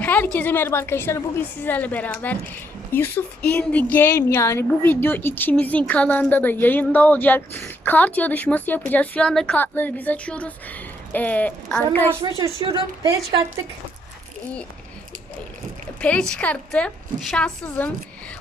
Herkese merhaba arkadaşlar. Bugün sizlerle beraber Yusuf in the game yani bu video ikimizin kanalında da yayında olacak. Kart yarışması yapacağız. Şu anda kartları biz açıyoruz. Ee, arkadaş açmaya çalışıyorum. Pele çıkarttık. Peri çıkarttı. Şanssızım.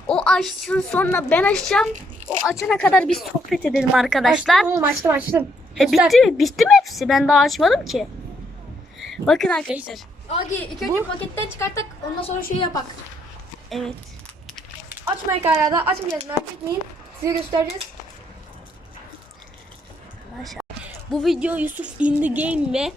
O açsın sonra ben açacağım. O açana kadar biz sohbet edelim arkadaşlar. Açtım oğlum açtım açtım. E, bitti mi? Bitti mi hepsi? Ben daha açmadım ki. Bakın arkadaşlar. Agi ilk önce paketten çıkarttık. Ondan sonra şey yapak. Evet. Açmayın hala da açmayacağız merak etmeyin. Size göstereceğiz. Bu video Yusuf in the game ve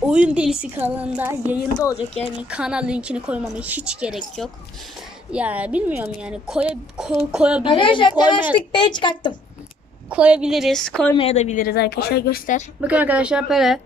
oyun delisi kanalında yayında olacak. Yani kanal linkini koymama hiç gerek yok. Ya bilmiyorum yani koya, ko, koyabiliriz, Arkadaşlar koymaya- açtık Pele çıkarttım. koyabiliriz, koymaya da biliriz arkadaşlar göster. Bakın arkadaşlar Pele.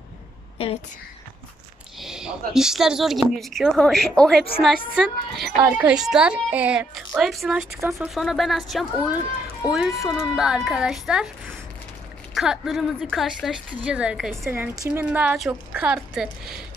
Evet. İşler zor gibi gözüküyor. O, o hepsini açsın arkadaşlar. Ee, o hepsini açtıktan sonra sonra ben açacağım. Oyun oyun sonunda arkadaşlar kartlarımızı karşılaştıracağız arkadaşlar. Yani kimin daha çok kartı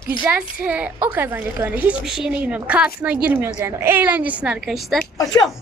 güzelse o kazanacak öyle. Hiçbir şeyine girmiyorum. Kartına girmiyoruz yani. Eğlencesine arkadaşlar. Açıyorum.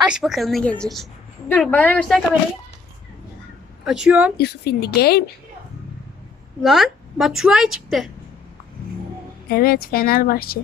Aç bakalım ne gelecek. Dur bana göster kamerayı. Açıyorum. Yusuf in the game. Lan Batshuayi çıktı. Evet Fenerbahçe.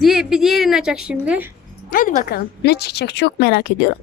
Diye, bir diğerini açacak şimdi. Hadi bakalım. Ne çıkacak çok merak ediyorum.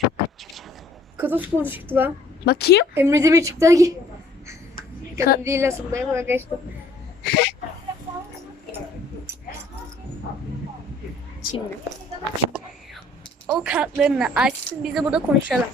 Çok kötü çıkacak. Sporcu çıktı lan. Bakayım. Emre Demir çıktı Kadın değil nasıl bu arkadaşlar. Şimdi. O kartlarını açsın biz de burada konuşalım.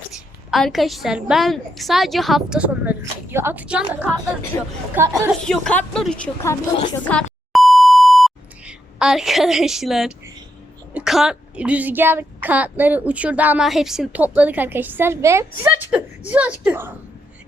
Arkadaşlar ben sadece hafta sonları video atacağım da kartlar uçuyor. Kartlar uçuyor, kartlar uçuyor, kartlar uçuyor, kart. Arkadaşlar kart, rüzgar kartları uçurdu ama hepsini topladık arkadaşlar ve Size çıktı. Size çıktı.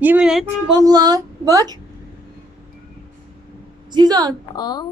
yemin et. Vallahi bak. Zidane. Aa,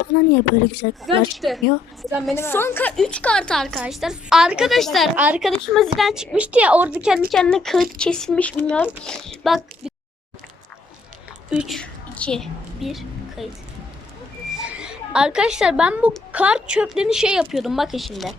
bana niye böyle güzel kartlar çıkmıyor? Son 3 kart arkadaşlar. Arkadaşlar arkadaşıma Zidane çıkmıştı ya orada kendi kendine kağıt kesilmiş bilmiyorum. Bak 3 2 1 kayıt. Arkadaşlar ben bu kart çöplerini şey yapıyordum bakın şimdi.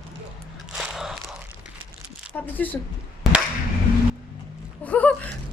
Patlıyorsun.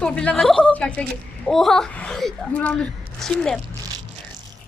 Torpilladan çıkartacak gibi. Oha. Dur lan dur. Şimdi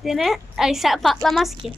dene ay sen patlamaz ki.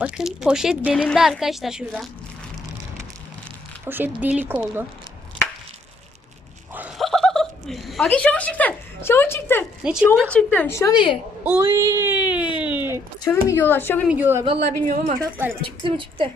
Bakın poşet delindi arkadaşlar şurada. Poşet delik oldu. Agi şovun çıktı. Şovun çıktı. Ne çıktı? Şovun çıktı. Şovi. Oy! Şovi mi diyorlar? Şovi mi diyorlar? Vallahi bilmiyorum ama. Çok var. Çıktı mı çıktı.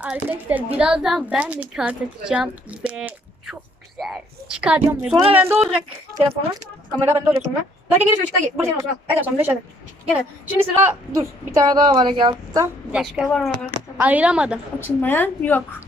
Arkadaşlar birazdan ben de kart atacağım ve çok güzel çıkaracağım. ve Sonra bunu- bende olacak telefonu. Kamera bende olacak sonra. Şöyle çıktı. Agi. Burası senin olsun. al. Hadi sen beş hadi. Gene. Şimdi sıra dur. Bir tane daha var Agi altta. Başka var mı? ayıramadım. Açılmayan yok.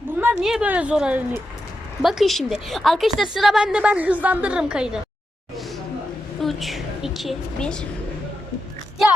Bunlar niye böyle zor aranıyor? Bakın şimdi. Arkadaşlar sıra bende ben hızlandırırım kaydı. 3, 2, 1. Ya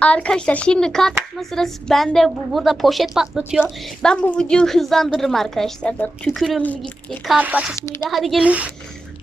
Arkadaşlar şimdi kart atma sırası bende bu burada poşet patlatıyor. Ben bu videoyu hızlandırırım arkadaşlar da. Tükürüm gitti. Kart açısıydı. Hadi gelin.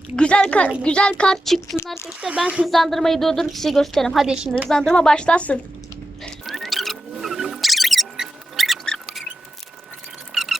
Güzel kart, güzel kart çıksın arkadaşlar. Ben hızlandırmayı durdurup size göstereyim. Hadi şimdi hızlandırma başlasın.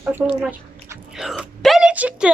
Aç oğlum aç. Bele çıktı.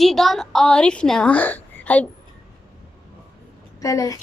Zidane Arif ne? Hadi Pele.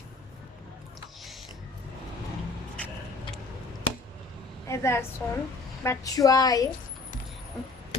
Ederson. Batshuayi.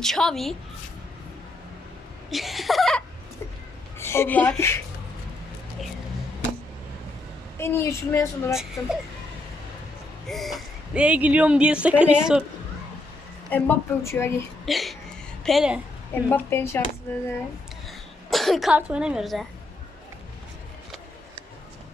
Xavi. Oblak. en iyi üçülmeye son bıraktım. Neye gülüyorum diye sakın Pele. sor. Mbappe uçuyor Agi. Pele. Mbappe'nin şansları. Kart oynamıyoruz ha.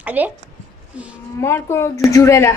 Hadi. Marco Cucurella.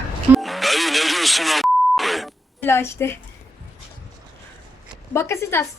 Dayı ne diyorsun La işte. Bakasetas.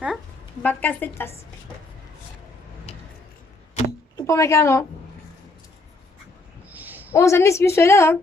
Ha? Bakasetas. Upamecano. O sen ismini söyle lan.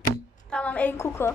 Tamam Enkuku.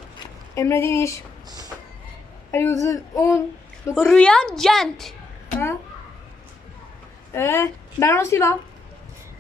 Emre Deniz. Ali Yıldız 10. Rüyan Cent. Ha? Ee, Bernardo Silva.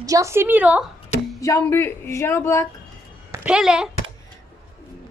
Casemiro. Jambi, Jano Black. Pele.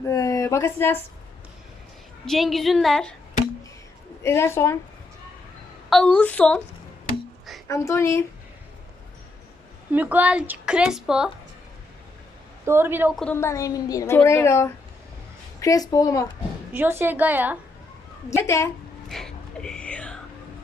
Ee, Bakasetas. Cengiz Ünder. Ederson. Alisson. Anthony. Miguel Crespo. Doğru bile okuduğumdan emin değilim. Evet. Torreira. Crespo oğlum Jose Gaya. Gede.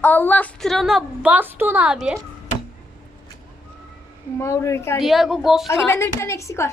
Allah Strana Baston abi. Mauro Icardi. Diego Costa. Hadi bende bir tane eksik var.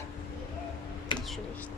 Şurada işte.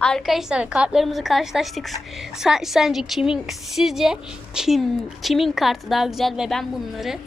Arkadaşlar kartlarımızı karşılaştık. Sen- sence kimin sizce kim kimin kartı daha güzel ve ben bunları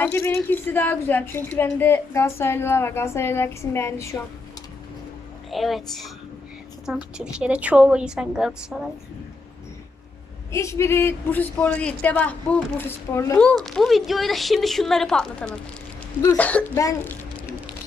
Bence benimkisi daha güzel. Çünkü bende Galatasaraylılar var. Galatasaraylılar kesin beğendi şu an. evet. Zaten Türkiye'de çoğu insan Galatasaray. Hiçbiri Bursa Sporlu değil. Debah bu Bursa Sporlu. Bu bu videoyu da şimdi şunları patlatalım. Dur. ben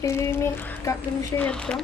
şeylerimi, kartlarımı şey yapacağım.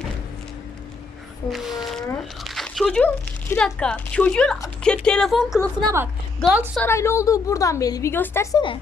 Çocuğun bir dakika. Çocuğun te- telefon kılıfına bak. Galatasaraylı olduğu buradan belli. Bir göstersene.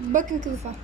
Bakın kılıfa.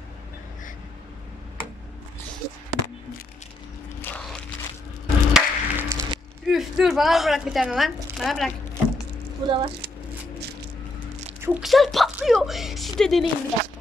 Üf dur bana bırak bir tane lan. Bana bırak. Burada var. Çok güzel patlıyor. Siz de deneyin bir dakika.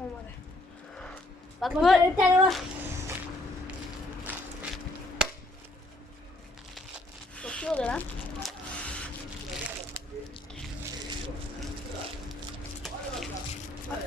Olmadı. Bak böyle bir tane var. Oluyor lan. Ay,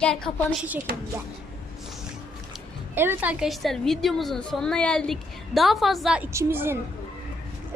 Gel kapanışı çekelim gel. Evet arkadaşlar videomuzun sonuna geldik. Daha fazla ikimizin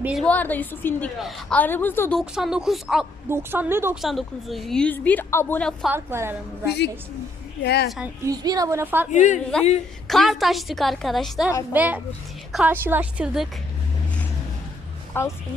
biz bu arada Yusuf indik. Aramızda 99 a- 90 ne 99'u 101 abone fark var aramızda. Arkadaşlar. Sen 101 abone fark var aramızda. Kart açtık arkadaşlar Ay, ve karşılaştırdık. Al bir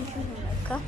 dakika.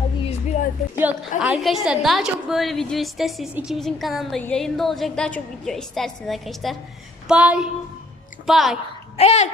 Hadi 101 arkadaş. Yok arkadaşlar daha çok böyle video isterseniz ikimizin kanalında yayında olacak daha çok video isterseniz arkadaşlar. Bye. Bye. Eğer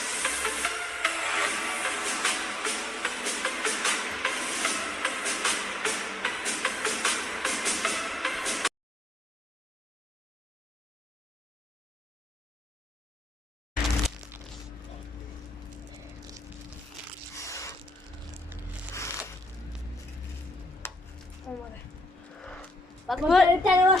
Bak böyle bir tane var.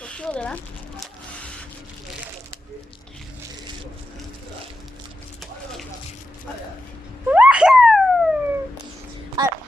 Çok iyi oluyor lan.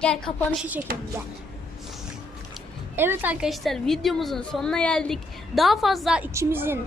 Gel kapanışı çekelim gel. Evet arkadaşlar videomuzun sonuna geldik. Daha fazla ikimizin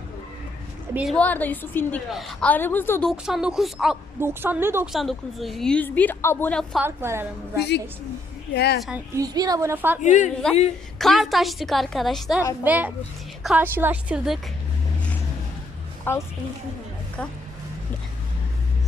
biz bu arada Yusuf indik. Aramızda 99 a- 90 ne 99'u 101 abone fark var aramızda. Müzik. arkadaşlar. Ya. Sen 101 abone fark var aramızda. Kart açtık arkadaşlar Ay, ve pardon. karşılaştırdık. Al senin bir dakika.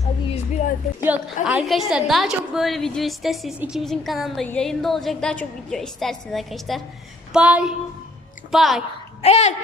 Hadi 101 arkadaş. Yok Hadi arkadaşlar gidelim. daha çok böyle video isterseniz ikimizin kanalında yayında olacak daha çok video isterseniz arkadaşlar. Bye. Bye. Eğer